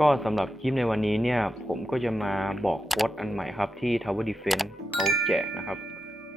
ก็สำหรับคลิปในวันนี้เนี่ย ผมก็จะมาบอกโค้ดอันใหม่ครับที่ Tower Defense เขาแจกนะครับ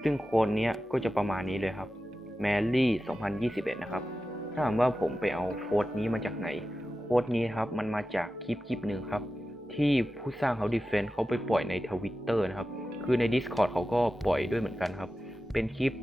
ซึ่งโค้ดเนี้ยก็จะประมาณนี้เลยครับ Mary 2021 นะครับ ถ้าถามว่าผมไปเอาโค้ดนี้มาจากไหน โค้ดนี้ครับมันมาจากคลิปคลิปหนึ่งครับ ที่ผู้สร้าง House Defense เขาไปปล่อยในทวิตเตอร์นะครับ คือใน Discord เขาก็ปล่อยด้วยเหมือนกันครับ เป็นคลิป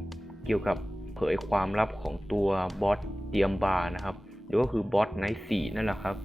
เกี่ยวกับเผยความลับของตัวบอสเดียมบาร์นะครับหรือก็คือบอสไนท์สนั่นแหละครับ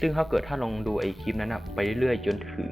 ซึ่งถ้าเกิดถ้าลองดูไอคลิปนั้นนะไปเรื่อยๆจนถึง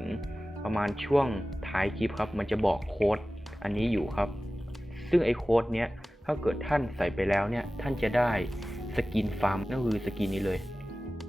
ประมาณช่วงท้ายคลิปครับ มันจะบอกโค้ดอันนี้อยู่ครับ ซึ่งไอโค้ดเนี้ยถ้าเกิดท่านใส่ไปแล้วเนี่ยท่านจะได้สกินฟาร์มนั่นคือสกินนี้เลย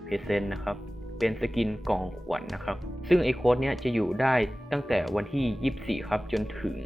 เพเซนนะครับเป็นสกินกล่องขวัญนนะครับ ซึ่งไอโค้ดเนี้ยจะอยู่ได้ตั้งแต่วันที่ 24 ครับ จนถึง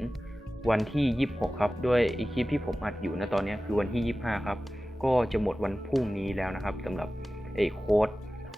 วันที่ 26 ครับ ด้วยไอคลิปที่ผมอัดอยู่นะตอนนี้คือวันที่ 25 ครับ ก็จะหมดวันพรุ่งนี้แล้วนะครับสำหรับไอโค้ด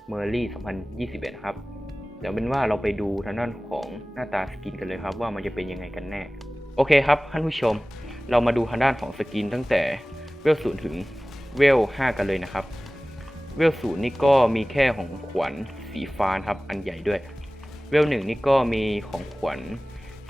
เมอร์รี่2021 ครับ เดี๋ยวเป็นว่าเราไปดูทางด้านของหน้าตาสกินกันเลยครับ ว่ามันจะเป็นยังไงกันแน่ โอเคครับท่านผู้ชม เรามาดูทางด้านของสกินตั้งแต่เวลศูนย์ถึงเวล5กันเลยนะครับ เวลศูนย์นี่ก็มีแค่ของขวัญสีฟ้าครับ อันใหญ่ด้วย เวลหนึ่งนี่ก็มีของขวัญ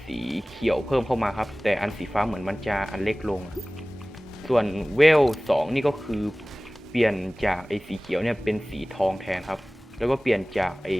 สีเขียวเพิ่มเข้ามาครับ แต่อันสีฟ้าเหมือนมันจะอันเล็กลง ส่วนเวลสองนี่ก็คือ ปลี่ยนจากไอ้สีเขียวเนี่ยเป็นสีทองแทนครับ แล้วก็เปลี่ยนจากไอ้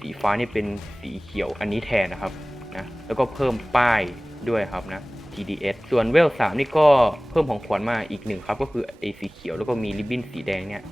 สีฟ้านี่เป็นสีเขียวอันนี้แทนนะครับนะแล้วก็เพิ่มป้ายด้วยครับนะ TDS ส่วนเวล3นี่ก็เพิ่มของขวัญมาอีกหนึ่งครับ ก็คือไอ้สีเขียวแล้วก็มีริบบิ้นสีแดงเนี่ย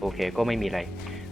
โอเคก็ไม่มีอะไร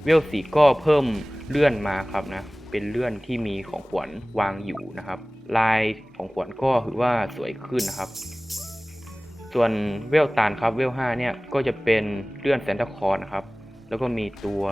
เวล4ก็เพิ่มเลื่อนมาครับนะเป็นเลื่อนที่มีของขวัญวางอยู่นะครับ ลายของขวัญก็ถือว่าสวยขึ้นนะครับ ส่วนเวลตานครับเวล5เนี่ยก็จะเป็นเลื่อนเซนตาคอร์นะครับ แล้วก็มีตัว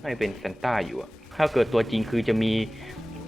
ไม่เป็นเซนต้าอยู่ ถ้าเกิดตัวจริงคือจะมี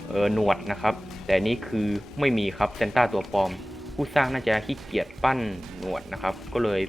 เออหนวดนะครับ แต่นี่คือไม่มีครับเซนต้าตัวปลอม ผู้สร้างน่าจะขี้เกียจปั้นหนวดนะครับ ก็เลย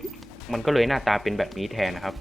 มันก็เลยหน้าตาเป็นแบบนี้แทนนะครับ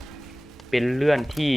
เป็นเลื่อนที่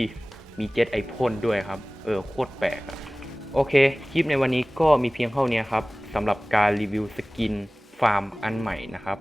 มีเจ็ตไอพ่นด้วยครับ เออโคตรแปลกอะโอเค คลิปในวันนี้ก็มีเพียงเท่านี้ครับสำหรับการรีวิวสกินฟาร์มอันใหม่นะครับ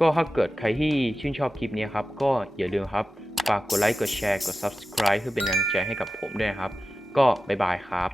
ก็ถ้าเกิดใครที่ชื่นชอบคลิปนี้ครับ ก็อย่าลืมครับ ฝากกดไลค์ กดแชร์ กด subscribe เพื่อเป็นกำลังใจให้กับผมด้วยนะครับ ก็บ๊ายบายครับ